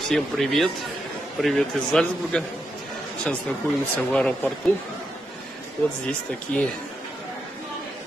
Всем привет! Привет из Зальцбурга. Сейчас находимся в аэропорту. Вот здесь такие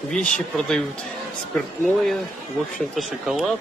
вещи продают. Спиртное, в общем-то шоколад.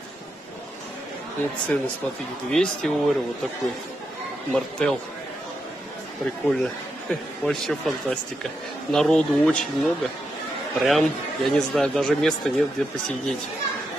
Вот цены, смотрите, 200 евро. Вот такой мартел. Прикольно. Вообще фантастика. Народу очень много. Прям, я не знаю, даже места нет, где посидеть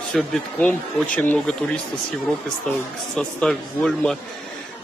все битком. Очень много туристов с Европы, со Стокгольма.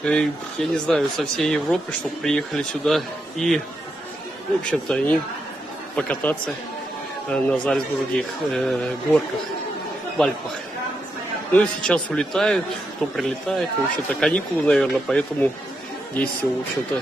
Э, я не знаю, со всей Европы, чтобы приехали сюда. И, в общем-то, они покататься э, на Зальцбургских э, горках, в Альпах. Ну и сейчас улетают, кто прилетает. В общем-то, каникулы, наверное, поэтому здесь все, в общем-то,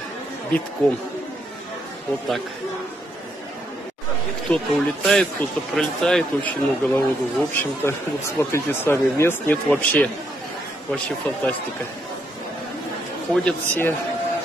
битком. Вот так кто-то улетает, кто-то пролетает, очень много народу. В общем-то, вот смотрите сами, мест нет вообще. Вообще фантастика. Ходят все,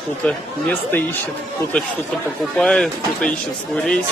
кто-то место ищет, кто-то что-то покупает, кто-то ищет свой рейс.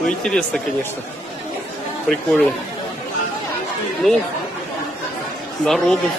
Ну, интересно, конечно. Прикольно. Ну, народу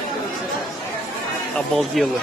обалденно.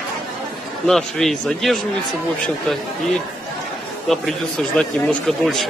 Наш рейс задерживается, в общем-то, и нам придется ждать немножко дольше.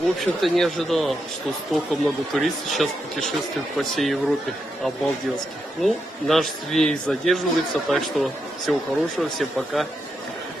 В общем-то не ожидал, что столько много туристов сейчас путешествуют по всей Европе. Обалденски. Ну, наш рейс задерживается, так что всего хорошего, всем пока,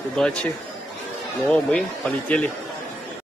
удачи. Ну а мы полетели.